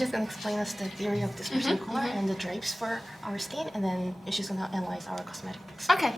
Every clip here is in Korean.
She's gonna explain us the theory of dispersing color and the drapes for our skin, and then she's gonna analyze our cosmetics. Okay.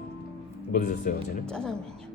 뭐 드셨어요 어제는? 짜장면요.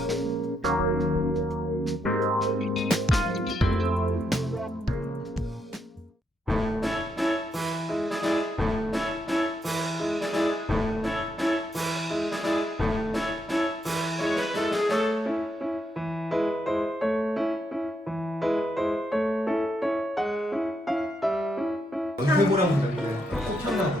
원태고랑 다르게 폭향나고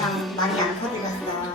난 많이 안 터뜨렸어.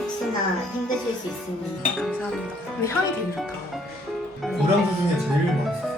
혹시나 힘드실 수 있으니. 감사합니다. 근데 향이 되게 좋다. 고량주 중에 제일 맛있어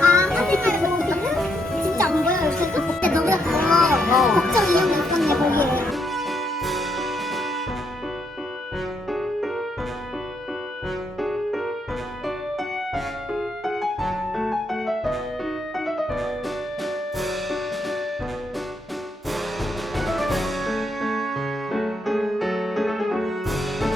아, 한빛깔 거기는 진짜 안 보여, 요새. 근데 너보다 더 걱정 이런 게 있었네, 거기에.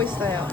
찍고 있어요.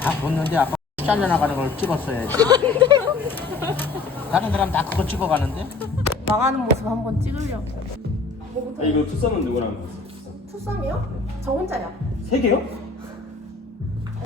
다 봤는데 아까 잘려나가는 걸 찍었어야지. 다른 사람 다 그거 찍어가는데? 망하는 모습 한번 찍으려고. 아, 이거 투썸은 누구랑 봤어요? 투썸이요? 저 혼자요. 세 개요?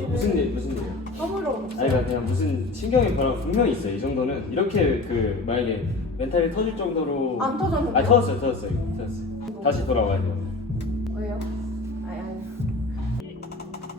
무슨 일 무슨 일이야? 더블로. 아니 그러니까 그냥 무슨 신경의 변화가 분명히 있어요. 이 정도는 이렇게 그 만약에 멘탈이 터질 정도로 안 터졌는데요? 아 터졌어요, 터졌어요, 터졌어요. 다시 돌아와야 돼요. 왜요?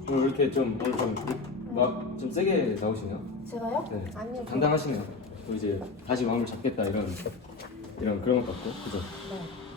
오늘 이렇게 좀 오늘 좀막 좀 세게 나오시네요. 제가요? 네. 아니요. 저- 당당하시네요. 또 이제 다시 마음을 잡겠다 이런 이런 그런 것 같고 그죠?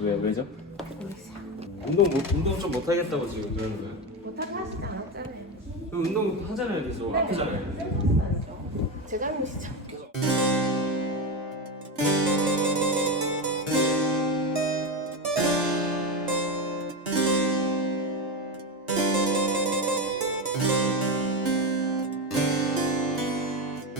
왜 왜죠? 모르겠어요. 운동 못 운동 좀 못하겠다고 지금 그러는 거예요? 못하게 하시지 않았잖아요. 그 운동 하잖아요, 계속 아프잖아요. 제 잘못이죠.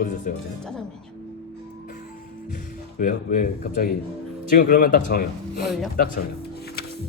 뭐 드셨어요 어제? 짜장면요. 왜요? 왜 갑자기 지금 그러면 딱 정해요. 뭘요? 딱 정해요.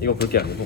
이거 볼 게 아니고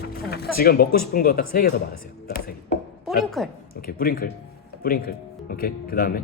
지금 먹고 싶은 거 딱 세 개 더 말하세요. 딱 세 개. 뿌링클. 오케이 뿌링클 뿌링클 오케이 그 다음에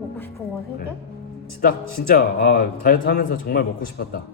먹고 싶은 거 세 개? 네. 딱 진짜 아 다이어트 하면서 정말 먹고 싶었다.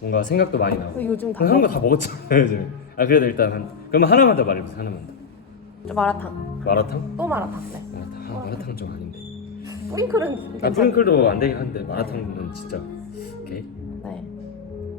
뭔가 생각도 많이 나고. 요즘 다 그럼 하는 거다 먹었잖아요 요즘. 아 그래도 일단 한 그러면 하나만 더 말해보세요 하나만 더. 저 마라탕. 마라탕? 또 마라탕. 네. 마라탕 아 마라탕 좀 아닌데. 뿌링클은 아 괜찮- 뿌링클도 안 되긴 한데 마라탕은 진짜 오케이 네.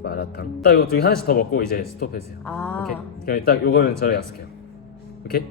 마라탕. 딱 이거 중에 하나씩 더 먹고 이제 스톱해주세요. 아. 오케이. 그럼 딱 요거는 저랑 약속해요. 오케이?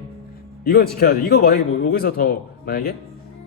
이건 지켜야 돼. 이거 만약에 뭐 여기서 더 만약에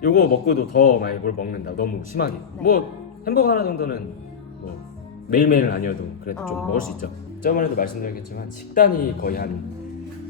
요거 먹고도 더 만약에 뭘 먹는다. 너무 심하게. 네. 뭐 햄버거 하나 정도는 뭐 매일매일은 아니어도 그래도 좀 아. 먹을 수 있죠. 저번에도 말씀드렸겠지만 식단이 거의 한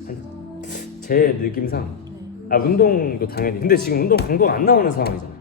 한 제 느낌상 아 운동도 당연히 근데 지금 운동 강도가 안 나오는 상황이잖아요.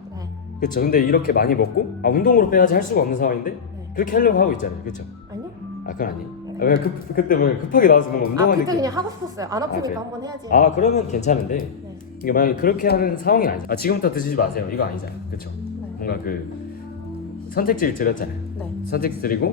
네. 그렇죠. 근데 이렇게 많이 먹고 아 운동으로 빼야지 할 수가 없는 상황인데 네. 그렇게 하려고 하고 있잖아요. 그렇죠? 아니요? 아 그건 아니에요. 아, 그냥 급, 그때 뭐 급하게 나와서 뭔가 아 운동하는 그때 느낌. 그냥 하고 싶었어요. 안 아프니까 그래요? 한번 해야지. 아 그러면 괜찮은데 네. 이게 만약에 그렇게 하는 상황이 아니죠. 아 지금부터 드시지 마세요. 이거 아니잖아요. 그렇죠? 네. 뭔가 그 선택지를 드렸잖아요. 네. 선택지 드리고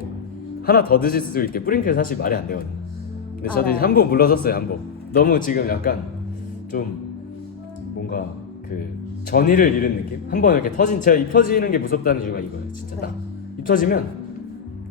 하나 더 드실 수 있게 뿌링클 사실 말이 안 되거든요. 근데 저도 아, 네. 한 번 물러섰어요. 한 번. 너무 지금 약간 좀 뭔가 그 전의를 잃은 느낌? 한번 이렇게 터진 제가 입 터지는 게 무섭다는 이유가 이거예요. 진짜 네. 딱입 터지면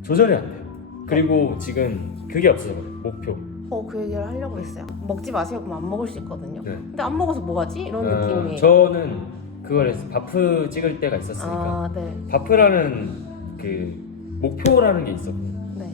조절이 안 돼요. 그리고 지금 그게 없어서 그래. 목표. 어, 그 얘기를 하려고 했어요. 먹지 마세요. 그럼 안 먹을 수 있거든요. 네. 근데 안 먹어서 뭐 하지? 이런 어, 느낌이. 저는 그걸 해서 바프 찍을 때가 있었으니까 아, 네. 바프라는 그 목표라는 게 있었고 네.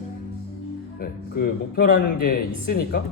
네, 그 목표라는 게 있으니까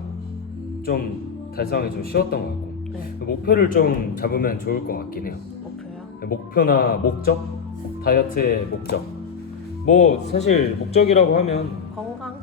좀 달성하기 좀 쉬웠던 것 같고 네. 그 목표를 좀 잡으면 좋을 것 같긴 해요. 목표요. 목표나 목적, 다이어트의 목적. 뭐 사실 목적이라고 하면 건강.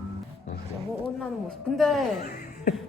아. 호- 혼나는 모습. 근데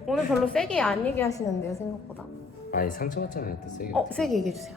오늘 별로 세게 안 얘기하시는데요, 생각보다. 아니 상처받잖아요 또 세게. 어, 세게 얘기해 주세요.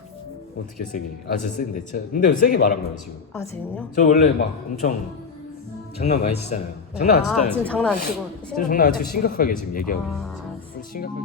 어떻게 세게? 아저 세는데 저 근데 세게 말한 거예요 지금. 아, 지금요? 저 원래 막 엄청 장난 많이 치잖아요. 장난 안 아, 치잖아요. 지금 장난 안 치고. 지금 장난 안 치고 심각하게 지금 얘기하고 아, 있어요. 지금 심각하게.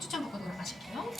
추천 받고 돌아가실게요.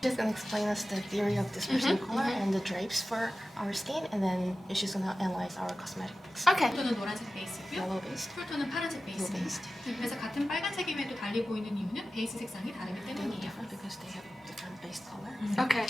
She's gonna explain us the theory of dispersion color and the drapes for our skin, and then she's gonna analyze our cosmetics. 오케이. 톤은 노란색 베이스고요. Yellow based. 쿨톤은 파란색 Blue 베이스입니다. based. 그래서 같은 빨간색임에도 달리 보이는 이유는 베이스 색상이 다르기 They're 때문이에요. different because they have different base color. 오케이.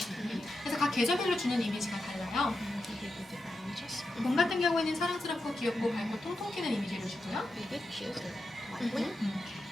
그래서 각 계절별로 주는 이미지가 달라요. They give you different images. 봄 같은 경우에는 사랑스럽고 귀엽고 밝고 통통 튀는 이미지를 주고요. They get cute and lively.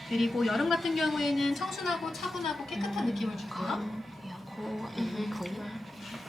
그리고 여름 같은 경우에는 청순하고 차분하고 깨끗한 음. 느낌을 주고요.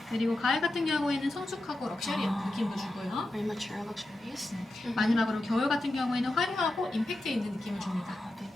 그리고 가을 같은 경우에는 성숙하고 럭셔리한 느낌도 주고요. Very mature, luxurious. 마지막으로 겨울 같은 경우에는 화려하고 임팩트 있는 느낌을 줍니다. Uh,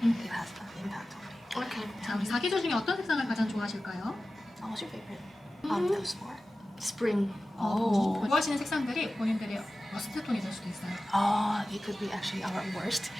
Mm. it has an impact on you. 오케이. 자, 우리 사계절 중에 어떤 색상을 가장 좋아하실까요? Oh, what's your favorite of those four? Spring. Oh. 좋아하시는 색상들이 본인들의 머스트 톤이 될 수도 있어요. Ah, it could be actually our worst.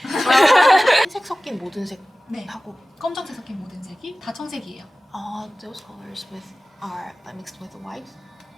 흰색 섞인 모든 색 네. 하고 검정색 섞인 모든 색이 다 청색이에요. all those colors with are uh, mixed with white,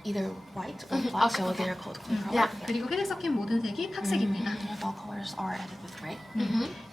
either white or Mhm. black, Okay, so okay. they're called clean 음, color. 그리고 회색 섞인 모든 색이 탁색입니다. And all colors are added with red.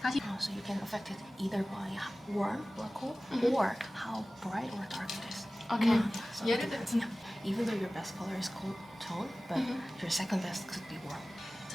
다시 Uh, so you can affect it either by how warm or cold, or how bright or dark it is. 오케이. So 예를 it 들면 even though your best color is cold tone, but your second best could be warm.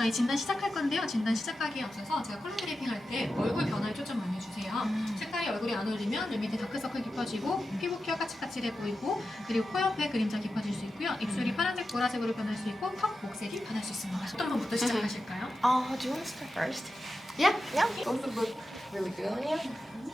저희 진단 시작할 건데요. 진단 시작하기에 앞서서 제가 컬러 그래핑 할 때 얼굴 변화에 초점 많이 주세요. 색깔이 얼굴에 안 어울리면 요 밑에 다크서클 깊어지고 피부 큐어 까칠까칠해 보이고 그리고 코 옆에 그림자 깊어질 수 있고요. 입술이 파란색, 보라색으로 변할 수 있고 턱, 목색이 변할 수 있습니다. 어떤 분부터 시작하실까요? Uh, do you want to start first? Yeah. Yeah. Both look really good on you.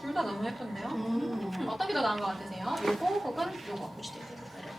둘 다 너무 예쁜데요? 음, 어떤 게 더 나은 것 같으세요? 요거 혹은 요거? Which do you think is better?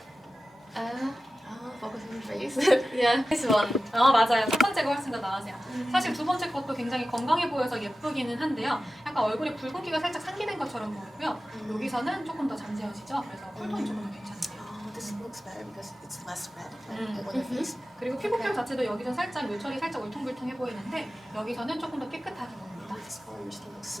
Uh, Uh, focus on face. yeah, this one. 어 맞아요. 첫 번째가 훨씬 더 나으세요. 사실 두 번째 것도 굉장히 건강해 보여서 예쁘기는 한데요. 약간 얼굴에 붉은기가 살짝 상기된 것처럼 보이고요. 여기서는 조금 더 잠재워지죠. 그래서 쿨톤이 조금 더 괜찮으세요. Oh, this looks better because it's less red like, on your face. 그리고 피부결 자체도 여기서 살짝 요철이 살짝 울퉁불퉁해 보이는데 여기서는 조금 더 깨끗하게 보입니다. This color skin looks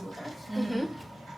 smoother.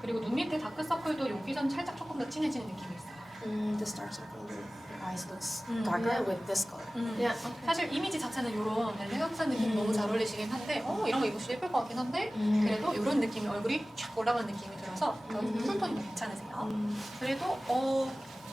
그리고 눈 밑에 다크서클도 여기서는 살짝 조금 더 진해지는 느낌이 있어요. Mm, dark circle under your eyes looks Mm. darker with this color. 예, 사실 이미지 자체는 이런 엘레강스한 느낌이 너무 잘 어울리시긴 한데 어 이런 거 입으시면 예쁠 것 같긴 한데 음. 그래도 이런 느낌이 얼굴이 쫙 올라가는 느낌이 들어서 더 쿨톤이 더 괜찮으세요. Mm. 그래도 어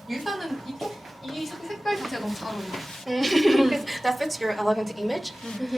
일단은 이쪽 이 색- 색깔 자체가 너무 잘 어울려요. that fits your elegant image.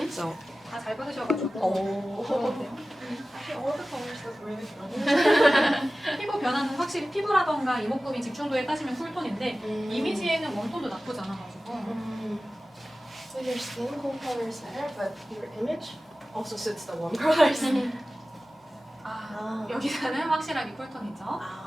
So. 다 잘 받으셔가지고 Oh. 사실 colors really good. 피부 변화는 확실히 피부라던가 이목구비 집중도에 따지면 쿨톤인데 음. 이미지에는 웜톤도 나쁘지 않아가지고 Mm. So your skin tone color is better, but your image also suits the warm colors. 아, 여기서는 확실하게 쿨톤이죠. Ah,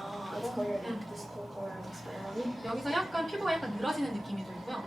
여기서 약간 피부가 약간 늘어지는 느낌이 들고요.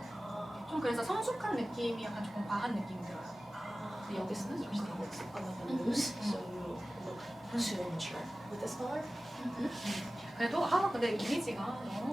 좀 그래서 성숙한 느낌이 약간 조금 과한 느낌이 들어요. Ah, look too mature with this color. 그래도 아 근데 이미지가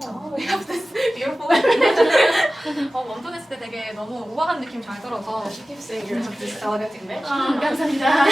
너무 Oh, beautiful. 어, 웜톤 했을 때 되게 너무 오버한 느낌 잘 들어서 She keeps saying you have this elegant image. 감사합니다.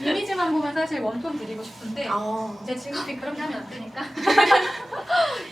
이미지만 보면 사실 웜톤 드리고 싶은데 Oh. 제 직업이 그렇게 하면 안 되니까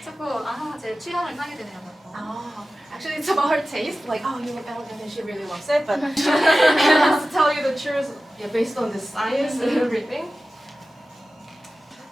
자꾸 아 제 취향을 따게 되네요. Oh, actually, it's about her taste. Like, oh, you look elegant, and she really loves it. But to tell you the truth, yeah, based on the science and everything.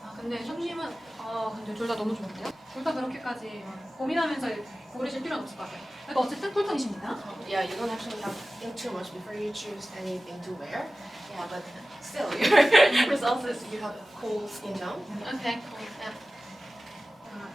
아 근데 손님은 아 근데 둘 다 너무 좋은데요? 둘 다 그렇게까지 고민하면서 고르실 필요는 없을 것 같아요. 그러니까 어쨌든 쿨톤이십니다. Yeah, you don't actually have to think too much before you choose anything to wear. Yeah, but still, your result is you have cool skin tone. 오케이.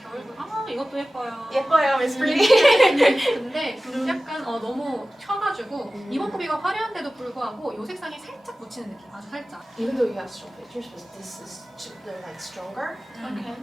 아, 겨울도 아 이것도 예뻐요. 예뻐요, Miss Pretty. 근데 좀 약간 어, 너무 튀어가지고 이목구비가 화려한데도 불구하고 이 색상이 살짝 묻히는 느낌. 아주 살짝. Even though you have strong pictures, but this is they're like stronger. 오케이.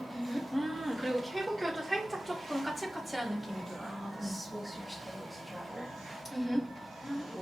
음 그리고 피부결도 살짝 조금 까칠까칠한 느낌이 들어요. This makes your skin look drier.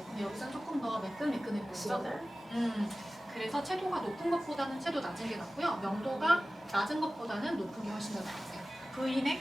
근데 여기서 조금 더 매끈매끈해 보이죠? Smoother. 음, 그래서 채도가 높은 것보다는 채도 낮은 게 낫고요. 명도가 낮은 것보다는 높은 게 훨씬 더 나으세요. V넥,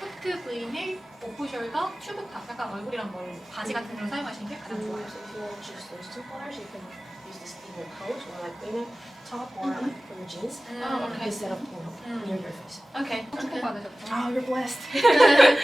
코트 V넥, 오프숄더, 튜브탑, 약간 얼굴이랑 뭘 바지 같은 걸 사용하시는 게 가장 좋아요. So if you want to choose those two colors, you can use this either coat or like v-neck top or like for your jeans 음, 오케이. instead of you 음. near your face. 오케이. 축복 받으셨죠? Oh, you're blessed.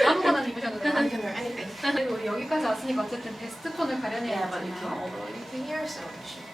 아무거나 입으셔도 돼요. I can wear anything. 그리고 우리 여기까지 왔으니까 어쨌든 베스트 톤을 가려내야 Yeah, but you came 하잖아요. all the way to here, so you should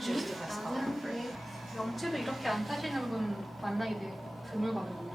choose the best color. 나는 명치도 이렇게 안 타시는 분 만나기 되게 드물거든요.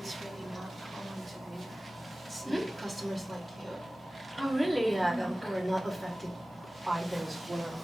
Oh, it's really not common to me. See customers like you. Oh, really? Yeah, that who are not affected by those world.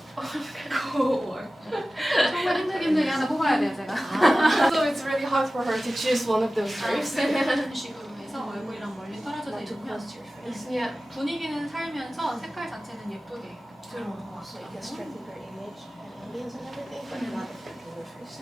Cool. 정말 힘들게 힘들게 하나 뽑아야 돼요, 제가. so it's really hard for her to choose one of those drapes. 이런 식으로 해서 얼굴이랑 멀리 떨어져 Not too 있으면 close to your face. yeah. 분위기는 살면서 색깔 자체는 예쁘게 Oh, so you can strengthen their image and ambience and everything, but not affecting your face.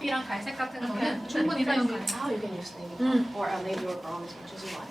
삐랑 갈색 같은 거는 충분히 사용 가능해요. Oh, you can use navy 음. or a navy or brown as much as you want.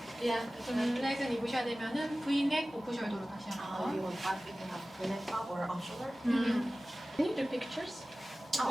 블랙은 입으셔야 되면은 V넥 오프숄더로 다시 Uh, if 한번. you want five, you can have v-neck top or off shoulder. 음. Can you do pictures? Oh,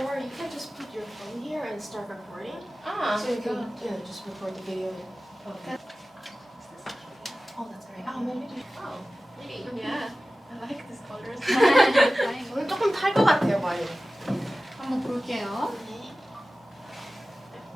or you can just put your phone here and start recording. 아, so you can yeah, just record the video. Okay. Oh, that's right. Oh, maybe. Oh, really? Yeah. I like this colors. 다행이다. 오늘 조금 탈 것 같아요, 많이. 한번 볼게요.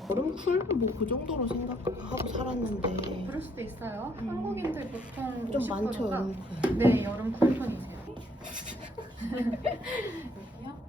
여름 쿨뭐 그 정도로 생각하고 살았는데 그럴 수도 있어요. 음. 한국인들 보통 좀 많죠 50%가 여름 쿨. 네, 여름 쿨톤이세요. 여기요.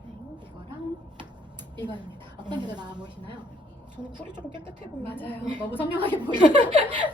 네, 이거랑 이거입니다. 어떤 게 더 나아 보이시나요? 저는 쿨이 좀 깨끗해 보여요. 맞아요. 너무 선명하게 보여요.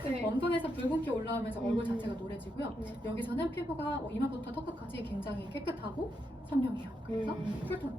네. 웜톤에서 붉은기 올라오면서 얼굴 음. 자체가 노래지고요. 네. 여기서는 피부가 어, 이마부터 턱끝까지 굉장히 깨끗하고 선명해요. 그래서 음. 쿨톤.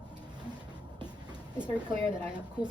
It's very clear that I have cool.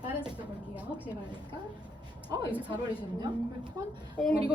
다른 색도 볼게요. 혹시 다를까? 어, 이제 잘 어울리시는요? 음. 쿨톤. 어 이거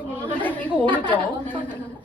이거 웜이죠?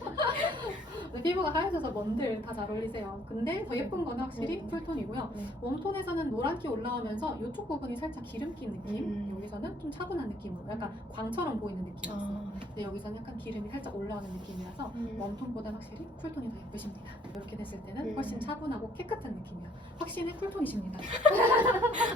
네, 피부가 하얘져서 뭔들 다 잘 어울리세요. 근데 더 예쁜 건 확실히 음. 쿨톤이고요. 네. 웜톤에서는 노란기 올라오면서 이쪽 부분이 살짝 기름기 느낌. 음. 여기서는 좀 차분한 느낌으로 약간 광처럼 보이는 느낌이었어요. 아, 근데 여기서는 약간 기름이 살짝 올라오는 느낌이라서 음. 웜톤보다 확실히 쿨톤이 더 예쁘십니다. 이렇게 됐을 때는 음. 훨씬 차분하고 깨끗한 느낌이에요. 확신의 쿨톤이십니다.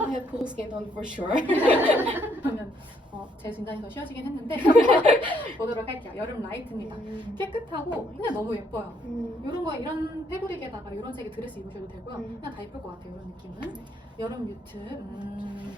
I have cool skin tone for sure. 그러면 어, 제 진단이 더 쉬워지긴 했는데 보도록 할게요. 여름 라이트입니다. 음. 깨끗하고 그냥 너무 예뻐요. 음. 이런 거 이런 패브릭에다가 이런 색의 드레스 입으셔도 되고요. 음. 그냥 다 예쁠 것 같아요. 이런 느낌은 여름 뮤트. 음.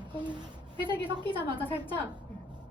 회색이 섞이자마자 살짝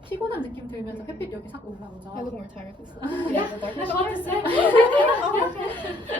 피곤한 느낌 들면서 햇빛 여기 싹 올라오죠. I look more tired this time. Yeah, I look more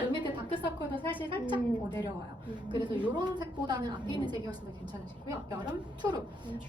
눈 밑에 다크서클도 사실 살짝 음. 어, 내려와요. 음. 그래서 이런 색보다는 앞에 있는 색이 훨씬 더 괜찮으시고요. 여름 투르.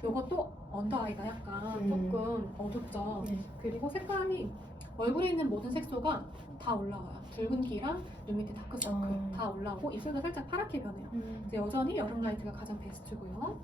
요것도 언더 아이가 약간 음. 조금 어둡죠. 네. 그리고 색감이 얼굴에 있는 모든 색소가 다 올라와요. 붉은기랑 눈 밑에 다크서클 어. 다 올라오고 입술도 살짝 파랗게 변해요. 음. 근데 여전히 여름 라이트가 가장 베스트고요.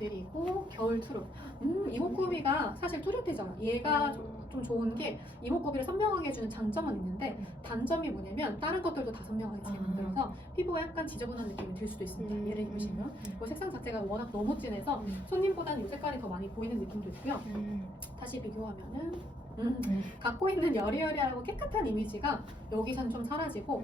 그리고 겨울 투르. 음, 이목구비가 사실 뚜렷해져요. 얘가 좀, 좀 좋은 게 이목구비를 선명하게 해주는 장점은 있는데 단점이 뭐냐면 다른 것들도 다 선명하게 아. 만들어서 피부가 약간 지저분한 느낌이 들 수도 있습니다. 음. 얘를 입으시면. 그 색상 자체가 워낙 너무 진해서 음. 손님보다는 이 색깔이 더 많이 보이는 느낌도 있고요. 음. 다시 비교하면은 음, 음. 갖고 있는 여리여리하고 깨끗한 이미지가 여기선 좀 사라지고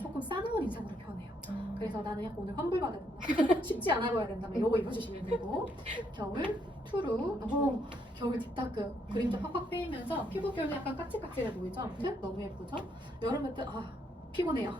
조금 싸나운 인상으로 변해요. 아. 그래서 나는 약간 오늘 환불 받아야 된다. 쉽지 않아 보여야 된다. 막 이거 입어주시면 되고 겨울 투루 어, 겨울 딥다크 그림자 팍팍 빼이면서 피부 결도 약간 까칠까칠해 보이죠? 아무튼 너무 예쁘죠? 여름에 뜨아 피곤해요.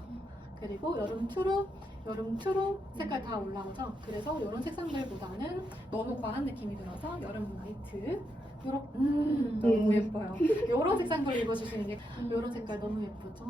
그리고 여름 투루 여름 투루 색깔 다 올라오죠? 그래서 이런 색상들보다는 너무 과한 느낌이 들어서 여름 라이트 요런 음 너무 음. 예뻐요. 요런 색상들 입어주시는 게 요런 색깔 너무 예쁘죠?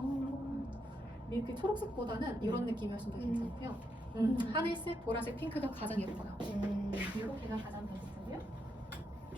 이렇게 초록색보다는 이런 느낌이 훨씬 더 음. 괜찮고요. 음, 하늘색, 보라색, 핑크가 가장 예뻐요. 음. 이렇게가 가장 베스트고요.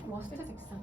워스트 색상.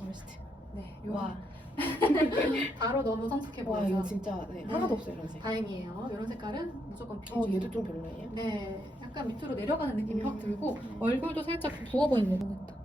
월스트. 네, 와, 요 바로 너무 성숙해 와 보여서 이거 진짜 네, 하나도 없어요 이런 색. 다행이에요. 이런 색깔은 무조건 어 피해주세요. 얘도 좀 별로예요. 네, 약간 밑으로 내려가는 느낌이 음. 확 들고 얼굴도 살짝 부어 보이는 거 같다.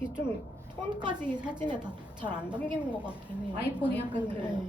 이게 좀 톤까지 사진에 다 잘 안 담기는 것 같긴 해요. 아이폰이 약간 네. 그래요.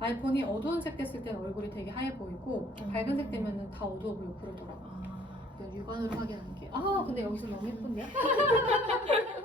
아이폰이 어두운 색 됐을 때는 얼굴이 되게 하얘 보이고 음. 밝은 색 되면은 다 어두워 보이고 그러더라고. 아, 육안으로 확인하는 게. 아, 근데 여기서 너무 예쁜데요?